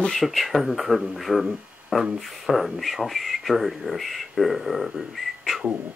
Thomas the and Friends Australia Series 2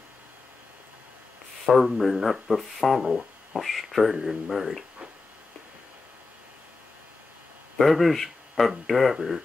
Foaming at the Funnel Australian made. There is a derby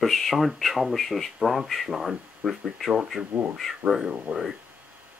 beside Thomas's branch line with the Georgia Woods Railway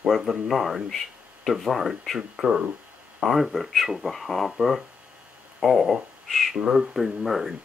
where the lines divide to go either to the harbour or sloping main.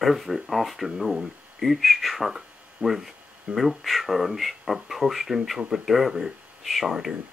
Every afternoon each truck with milk churns are pushed into the derby siding.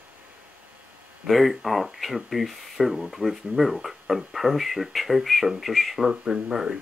They are to be filled with milk and Percy takes them to Sloping Main.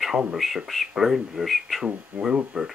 Thomas explained this to Wilbert.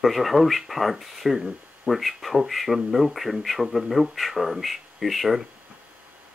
There's a hosepipe thing which puts the milk into the milk churns, he said.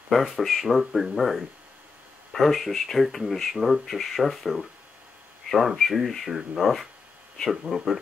They're for Sloping Main. Percy's taken this load to Sheffield. Sounds easy enough, said Wilbert.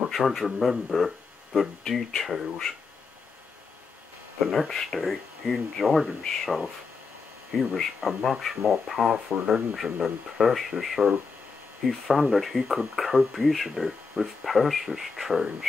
I'm trying to remember the details. The next day he enjoyed himself. He was a much more powerful engine than Percy, so he found that he could cope easily with Percy's trains.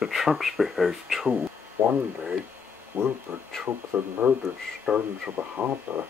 The trucks behaved too. One day, Wilbert took the loaded stones to the harbour.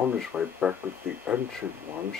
On his way back with the engine ones,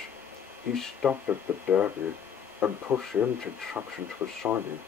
he stopped at the derby and pushed the empty trucks into a siding.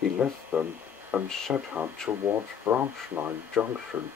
He left them and set out towards Branch Line Junction,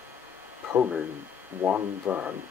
pulling one van.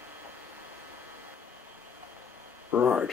Right,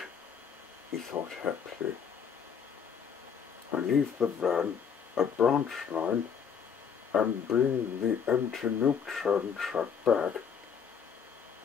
he thought happily. I leave the van at Branch Line and bring the empty milk truck back.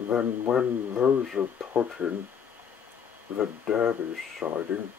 Then when those are put in the Derby siding,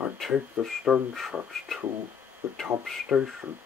I take the stone trucks to the top station.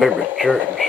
David James.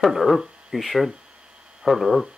Hello, he said. Hello.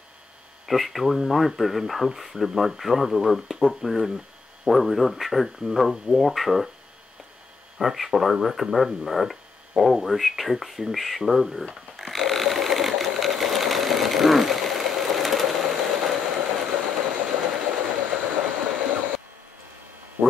Just doing my bit and hopefully my driver won't put me in where we don't take no water. That's what I recommend, lad. Always take things slowly.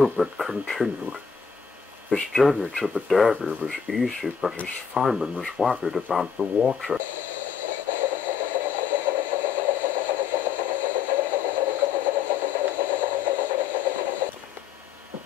Wilbert continued. His journey to the Derby was easy, but his fireman was worried about the water.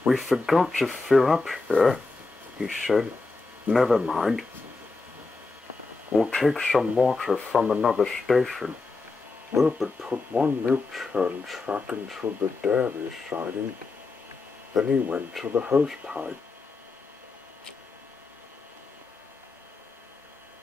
We forgot to fill up here, he said. Never mind. We'll take some water from another station. Wilbert put one milk churn truck into the Derby siding. Then he went to the hosepipe.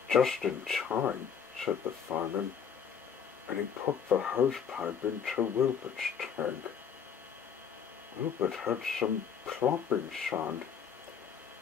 Just in time, said the fireman, and he put the hosepipe into Wilbert's tank. Wilbert heard some plopping sound.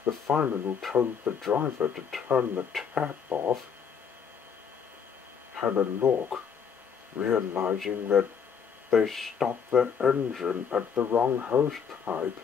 The fireman told the driver to turn the tap off had a look, realizing that they stopped their engine at the wrong hosepipe.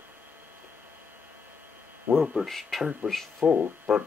Wilbert's tank was full, but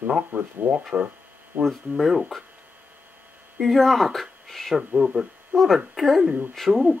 not with water, with milk. Yuck, said Wilbert. Not again, you two.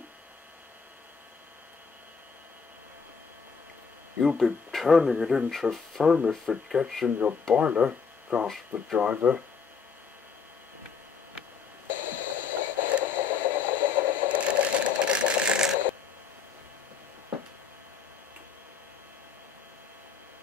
You'll be turning it into foam if it gets in your boiler, gasped the driver.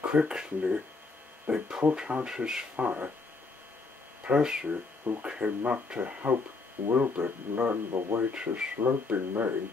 Quickly, they put out his fire. Percy, who came up to help Wilbert learn the way to Sloping Main,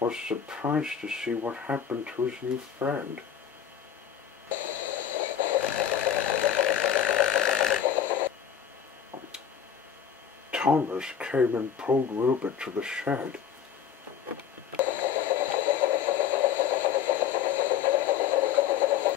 was surprised to see what happened to his new friend. Thomas came and pulled Wilbert to the shed.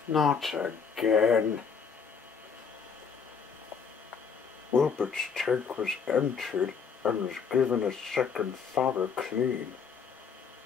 Not again. Wilbert's tank was emptied and was given a second thorough clean.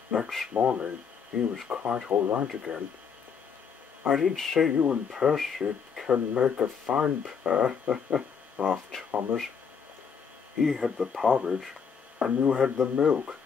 Next morning he was quite all right again. I did say you and Percy can make a fine pair, laughed Thomas. He had the porridge, and you had the milk.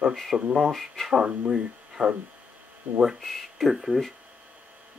That's the last time we had wet stickies.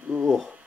Ugh.